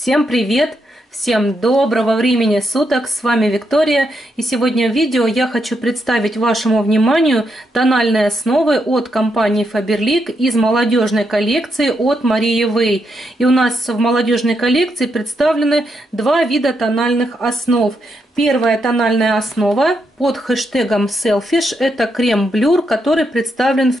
Всем привет! Всем доброго времени суток! С вами Виктория и сегодня в видео я хочу представить вашему вниманию тональные основы от компании Faberlic из молодежной коллекции от Марии Вэй. И у нас в молодежной коллекции представлены два вида тональных основ. Первая тональная основа под хэштегом Selfish – это крем Блюр, который представлен в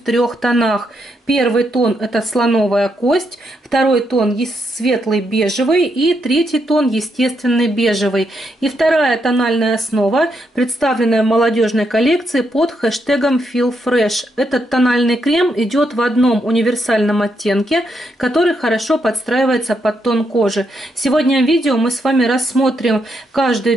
трех тонах. Первый тон – это слоновая кость, второй тон – светлый бежевый и третий тон – естественный бежевый. И вторая тональная основа, представленная в молодежной коллекции под хэштегом Feel Fresh. Этот тональный крем идет в одном универсальном оттенке, который хорошо подстраивается под тон кожи. Сегодня в видео мы с вами рассмотрим каждый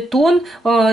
тон,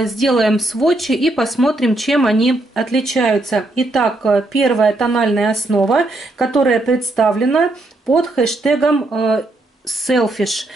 сделаем сводчи и посмотрим, чем они отличаются. Итак, э, первая тональная основа, которая представлена под хэштегом э, selfish.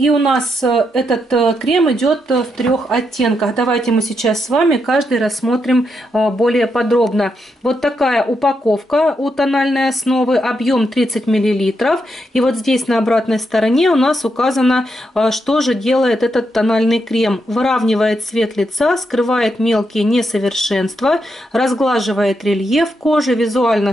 И у нас э, этот э, крем идет э, в трех оттенках. Давайте мы сейчас с вами каждый рассмотрим более подробно. Вот такая упаковка у тональной основы, объем 30 мл. И вот здесь на обратной стороне у нас указано, что же делает этот тональный крем. Выравнивает цвет лица, скрывает мелкие несовершенства, разглаживает рельеф кожи, визуально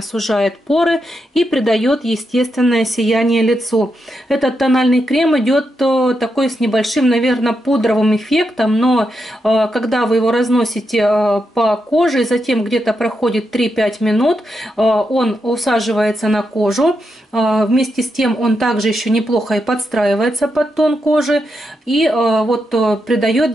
сужает поры и придает естественное сияние лицу. Этот тональный крем идет такой с небольшим, наверное, пудровым эффектом, но э, когда вы его разносите э, по коже, затем где-то проходит 3-5 минут, э, он усаживается на кожу, вместе с тем он также еще неплохо и подстраивается под тон кожи. И вот придает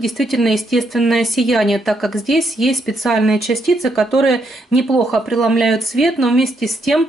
действительно естественное сияние, так как здесь есть специальные частицы, которые неплохо преломляют цвет, но вместе с тем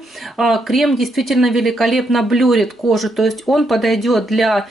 крем действительно великолепно блюрит кожу, то есть он подойдет для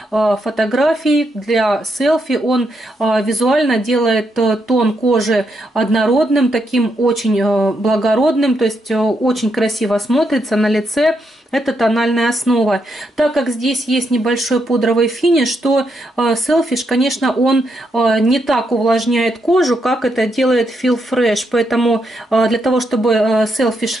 фотографий, для селфи. Он а, визуально делает э, тон кожи однородным, таким очень э, благородным, то есть э, очень красиво смотрится на лице это тональная основа. Так как здесь есть небольшой пудровый финиш, то э, селфиш, конечно, он э, не так увлажняет кожу, как это делает Feel Fresh. Поэтому э, для того, чтобы селфиш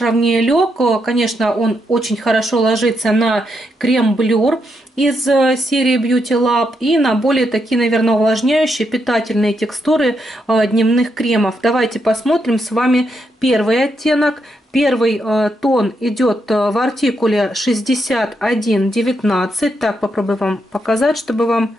ровнее лег, конечно, он очень хорошо ложится на крем Blur из серии Beauty Lab и на более такие, наверное, увлажняющие питательные текстуры дневных кремов. Давайте посмотрим с вами первый оттенок – Первый э, тон идет э, в артикуле 61.19. Так, попробую вам показать, чтобы вам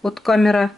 вот камера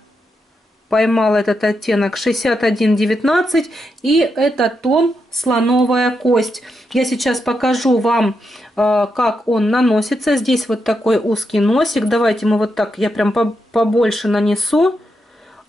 поймала этот оттенок 61.19. И это тон слоновая кость. Я сейчас покажу вам, э, как он наносится. Здесь вот такой узкий носик. Давайте мы вот так, я прям побольше нанесу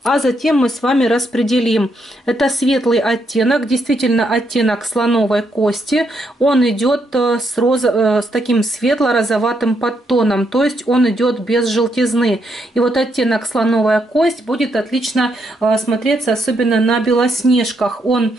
а затем мы с вами распределим. Это светлый оттенок, действительно оттенок слоновой кости. Он идет э, с, роза, э, с таким светло-розоватым подтоном, то есть он идет без желтизны. И вот оттенок слоновая кость будет отлично э, смотреться, особенно на белоснежках. Он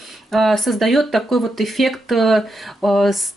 создает такой вот эффект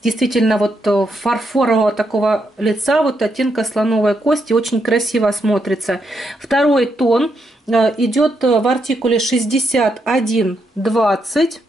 действительно вот фарфорового такого лица, вот оттенка слоновой кости, очень красиво смотрится. Второй тон идет э, в артикуле 61.20.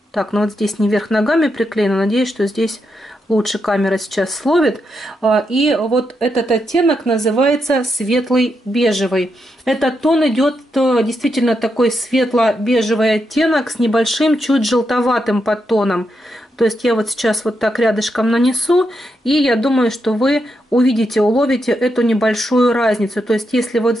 Так, ну вот здесь не вверх ногами приклеено. Надеюсь, что здесь лучше камера сейчас словит. Э, и вот этот оттенок называется светлый бежевый. Этот тон идет действительно такой светло-бежевый оттенок с небольшим, чуть желтоватым подтоном. То есть я вот сейчас вот так рядышком нанесу, и я думаю, что вы увидите, уловите эту небольшую разницу. То есть если вот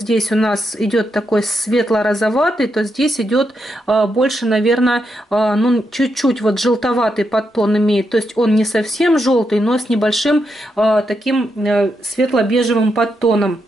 здесь у нас идет такой светло-розоватый, то здесь идет а, больше, наверное, а, ну чуть-чуть вот желтоватый подтон имеет. То есть он не совсем желтый, но с небольшим а, таким э, светло-бежевым подтоном.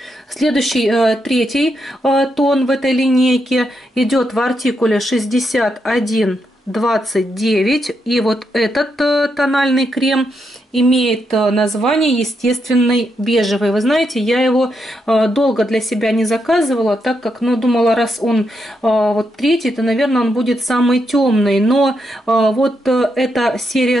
Следующий, э, третий э, тон в этой линейке идет в артикуле 61 29. И вот этот э, тональный крем имеет э, название естественный бежевый. Вы знаете, я его э, долго для себя не заказывала, так как, ну, думала, раз он вот третий, то, наверное, он будет самый темный. Но вот эта серия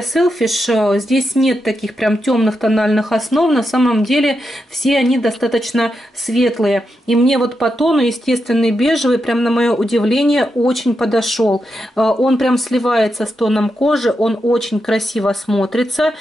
Selfish, здесь нет таких прям темных тональных основ. На самом деле все они достаточно светлые. И мне вот по тону естественный бежевый, прям на мое удивление, очень подошел. Он прям сливается с тоном кожи, он очень красиво смотрится.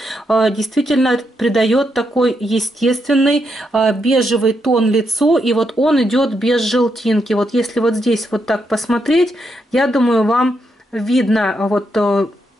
Действительно придает такой естественный бежевый тон лицу, и вот он идет без желтинки. Вот если вот здесь вот так посмотреть, я думаю, вам видно вот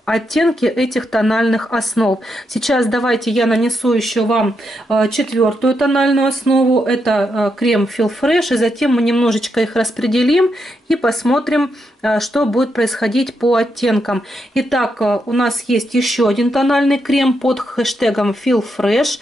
оттенки этих тональных основ. Сейчас давайте я нанесу еще вам э, четвертую тональную основу. Это э, крем Feel Fresh. И затем мы немножечко их распределим и посмотрим, э, что будет происходить по оттенкам. Итак, у нас есть еще один тональный крем под хэштегом Feel Fresh.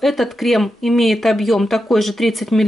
Этот крем имеет объем такой же 30 мл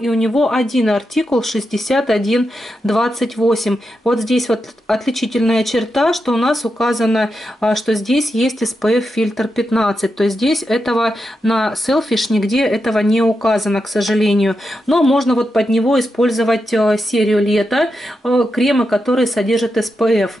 и у него один артикул 6128. Вот здесь вот отличительная черта, что у нас указано что здесь есть SPF фильтр 15. То есть здесь этого на селфиш нигде этого не указано, к сожалению. Но можно вот под него использовать серию лета, а, кремы, которые содержат SPF.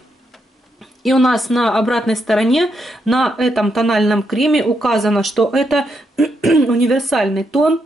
И у нас на обратной стороне на этом тональном креме указано, что это универсальный тон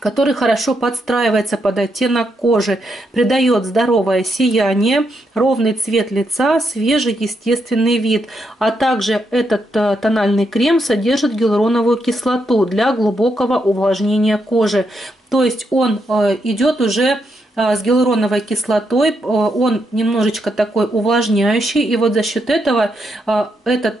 который хорошо подстраивается под оттенок кожи, придает здоровое сияние, ровный цвет лица, свежий естественный вид. А также этот э, тональный крем содержит гиалуроновую кислоту для глубокого увлажнения кожи. То есть он э, идет уже с гиалуроновой кислотой. Он немножечко такой увлажняющий. И вот за счет этого а, этот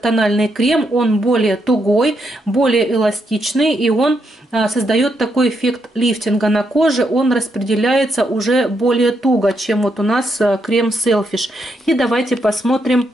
тональный крем, он более тугой, более эластичный. И он создает такой эффект лифтинга на коже. Он распределяется уже более туго, чем вот у нас крем Selfish. И давайте посмотрим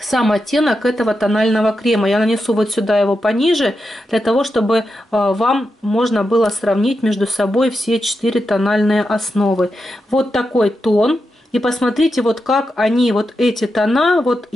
сам оттенок этого тонального крема. Я нанесу вот сюда его пониже, для того, чтобы э, вам можно было сравнить между собой все четыре тональные основы. Вот такой тон. И посмотрите, вот как они, вот эти тона, вот,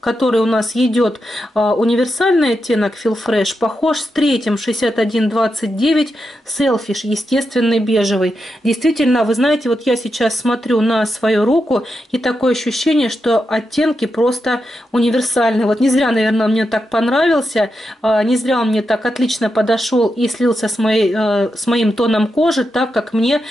который у нас идет а, универсальный оттенок Feel Fresh, похож с третьим 6129 Selfish, естественный бежевый. Действительно, вы знаете, вот я сейчас смотрю на свою руку, и такое ощущение, что оттенки просто универсальные. Вот не зря, наверное, мне так понравился, а, не зря он мне так отлично подошел и слился с, моей, э, с моим тоном кожи, так как мне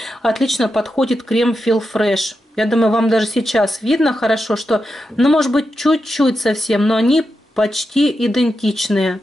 отлично подходит крем Feel Fresh. Я думаю, вам даже сейчас видно хорошо, что, ну, может быть, чуть-чуть совсем, но они почти идентичные.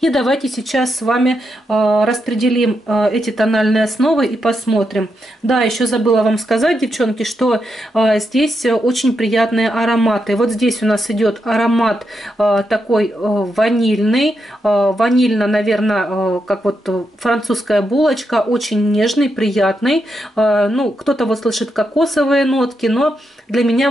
И давайте сейчас с вами э, распределим э, эти тональные основы и посмотрим. Да, еще забыла вам сказать, девчонки, что э, здесь очень приятные ароматы. Вот здесь у нас идет аромат такой ванильный, ванильно, наверное, как вот французская булочка, очень нежный, приятный. Ну, кто-то вот слышит кокосовые нотки, но для меня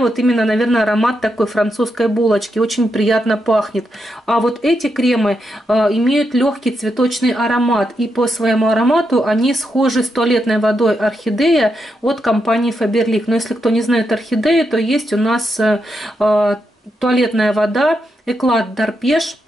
вот именно, наверное, аромат такой французской булочки, очень приятно пахнет. А вот эти кремы имеют легкий цветочный аромат. И по своему аромату они схожи с туалетной водой Орхидея от компании Faberlic. Но если кто не знает Орхидею, то есть у нас э, э туалетная вода Эклад Дарпеш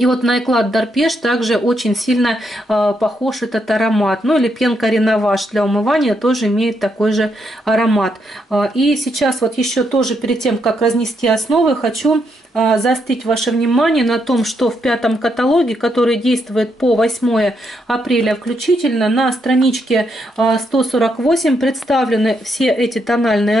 и вот на Эклад Дарпеш также очень сильно э, похож этот аромат. Ну или пенка Реноваш для умывания тоже имеет такой же аромат. Э, и сейчас вот еще тоже перед тем, как разнести основы, хочу э, заострить ваше внимание на том, что в пятом каталоге, который действует по 8 апреля включительно, на страничке э, 148 представлены все эти тональные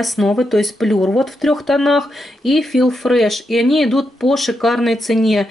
основы, то есть плюр вот в трех тонах и Feel Fresh. И они идут по шикарной цене.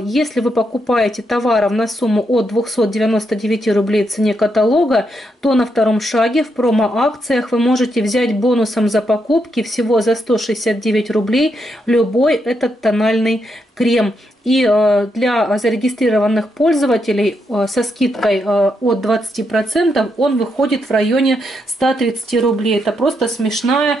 Если вы покупаете товаров на сумму от 299 рублей цене каталога, то на втором шаге в промо-акциях вы можете взять бонусом за покупки всего за 169 рублей любой этот тональный крем. И э, для зарегистрированных пользователей э, со скидкой э, от 20% он выходит в районе 130 рублей. Это просто смешная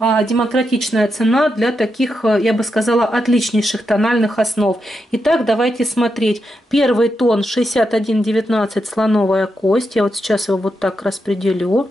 демократичная цена для таких, я бы сказала, отличнейших тональных основ. Итак, давайте смотреть. Первый тон 61,19 слоновая кость. Я вот сейчас его вот так распределю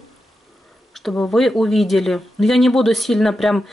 чтобы вы увидели. Но я не буду сильно прям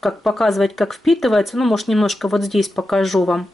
как показывать, как впитывается. Ну, может, немножко вот здесь покажу вам.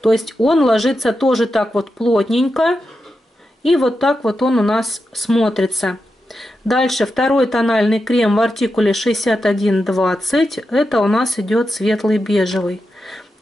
То есть он ложится тоже так вот плотненько. И вот так вот он у нас смотрится. Дальше второй тональный крем в артикуле 6120. Это у нас идет светлый бежевый.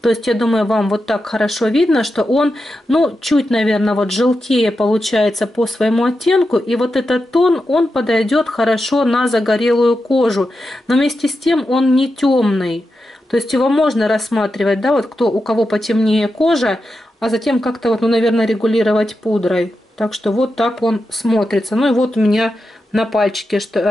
То есть, я думаю, вам вот так хорошо видно, что он, ну, чуть, наверное, вот желтее получается по своему оттенку. И вот этот тон, он подойдет хорошо на загорелую кожу. Но вместе с тем он не темный. То есть его можно рассматривать, да, вот кто, у кого потемнее кожа, а затем как-то вот, ну, наверное, регулировать пудрой. Так что вот так он смотрится. Ну и вот у меня на пальчике что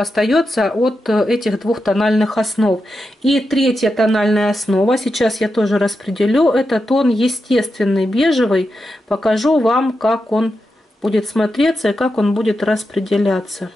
остается от э, этих двух тональных основ. И третья тональная основа, сейчас я тоже распределю, это тон естественный бежевый. Покажу вам, как он будет смотреться и как он будет распределяться.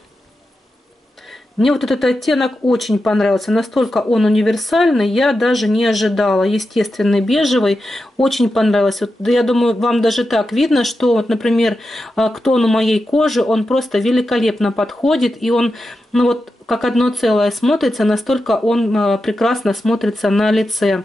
Мне вот этот оттенок очень понравился. Настолько он универсальный, я даже не ожидала. Естественный бежевый очень понравился. Вот, я думаю, вам даже так видно, что, вот, например, э, к тону моей кожи он просто великолепно подходит. И он, ну вот, как одно целое смотрится, настолько он э, прекрасно смотрится на лице.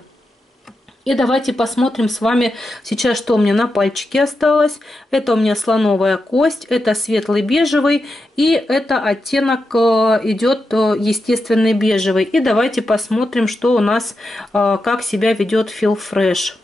И давайте посмотрим с вами сейчас, что у меня на пальчике осталось. Это у меня слоновая кость, это светлый бежевый и это оттенок э, идет э, естественный бежевый. И давайте посмотрим, что у нас, э, как себя ведет Feel Fresh.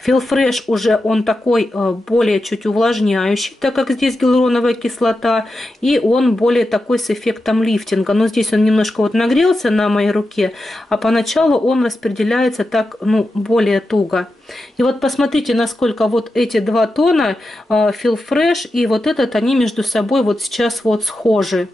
Филфреш уже он такой э, более чуть увлажняющий, так как здесь гиалуроновая кислота, и он более такой с эффектом лифтинга. Но здесь он немножко вот нагрелся на моей руке, а поначалу он распределяется так, ну, более туго. И вот посмотрите, насколько вот эти два тона, Филфреш и вот этот, они между собой вот сейчас вот схожи.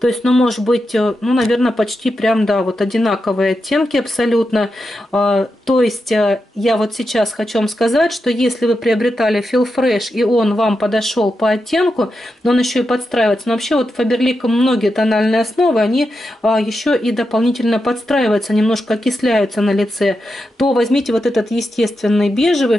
То есть, ну, может быть, э, ну, наверное, почти прям, да, вот одинаковые оттенки абсолютно. А, то есть, э, я вот сейчас хочу вам сказать, что если вы приобретали Feel Fresh, и он вам подошел по оттенку, но он еще и подстраивается. Но вообще вот Faberlic многие тональные основы, они а, еще и дополнительно подстраиваются, немножко окисляются на лице. То возьмите вот этот естественный бежевый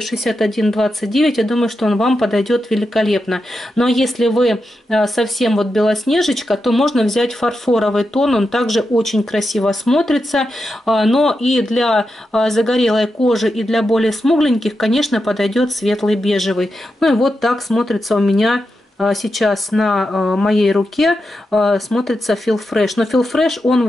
6129, я думаю, что он вам подойдет великолепно. Но если вы э, совсем вот белоснежечка, то можно взять взять фарфоровый тон, он также очень красиво смотрится, а, но и для а, загорелой кожи, и для более смугленьких, конечно, подойдет светлый бежевый. Ну и вот так смотрится у меня а, сейчас на моей руке смотрится Fresh. Но Fresh, он,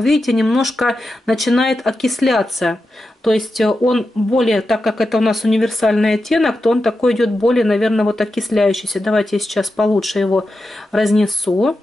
видите, немножко начинает окисляться. То есть э, он более, так как это у нас универсальный оттенок, то он такой идет более, наверное, вот окисляющийся. Давайте я сейчас получше его разнесу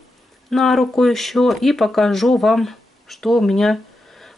на руку еще и покажу вам, что у меня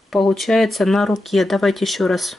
получается на руке. Давайте еще раз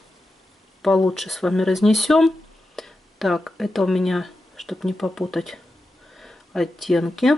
получше с вами разнесем. Так, это у меня, чтобы не попутать оттенки.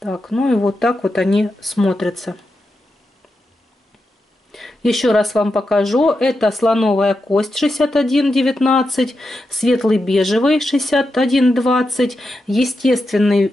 Так, ну и вот так вот они смотрятся. Еще раз вам покажу. Это слоновая кость 6119, светлый бежевый 6120, естественный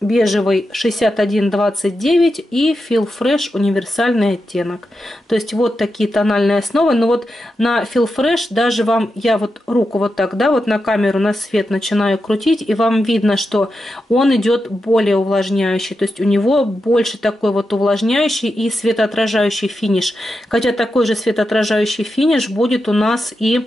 бежевый 6129 и Feel Fresh универсальный оттенок. То есть вот такие тональные основы. Но вот на Feel Fresh даже вам, я вот руку вот так, да, вот на камеру, на свет начинаю крутить, и вам видно, что он идет более увлажняющий. То есть у него больше такой вот увлажняющий и светоотражающий финиш. Хотя такой же светоотражающий финиш будет у нас и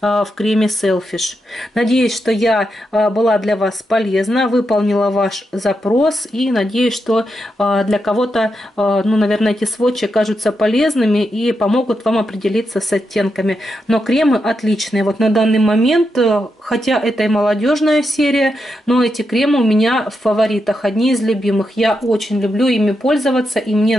а, в креме Selfish. Надеюсь, что я а, была для вас полезна, выполнила ваш запрос запрос и надеюсь, что а, для кого-то, а, ну, наверное, эти сводчи кажутся полезными и помогут вам определиться с оттенками. Но кремы отличные. Вот на данный момент, э, хотя это и молодежная серия, но эти кремы у меня в фаворитах, одни из любимых. Я очень люблю ими пользоваться и мне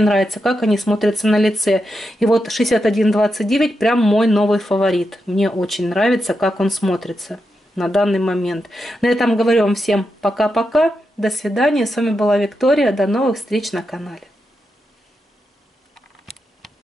нравится, как они смотрятся на лице. И вот 6129 прям мой новый фаворит. Мне очень нравится, как он смотрится на данный момент. На этом говорю вам всем пока-пока. До свидания. С вами была Виктория. До новых встреч на канале.